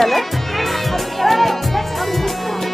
झालं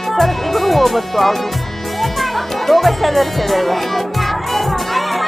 सर तिकडून हो बसतो अजून. दोघं शेजारी शेजारी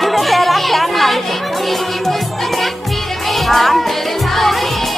तिथे त्या राखी आण ना हा? ती.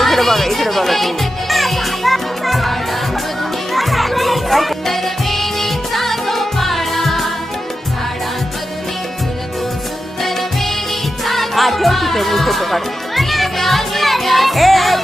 इकडे बघा इकडे बघा तुम्ही. ठेव तिथे मी फोटो काढ ए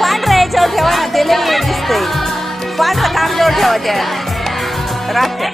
पांढऱ्या याच्यावर ठेवा ना ते लई वेळ दिसतंय. पांढरा कागदावर ठेवा त्या. राख्या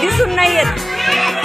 दिसून नाही येत.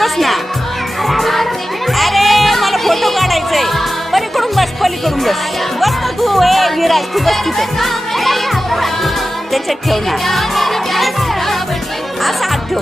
बस ना. अरे मला फोटो काढायचंय. पलीकडून बस पलीकडून बस. बस ना तू ए विराज तू बस तिथं. त्याच्यात ठेव ना. असा असा हात ठेव.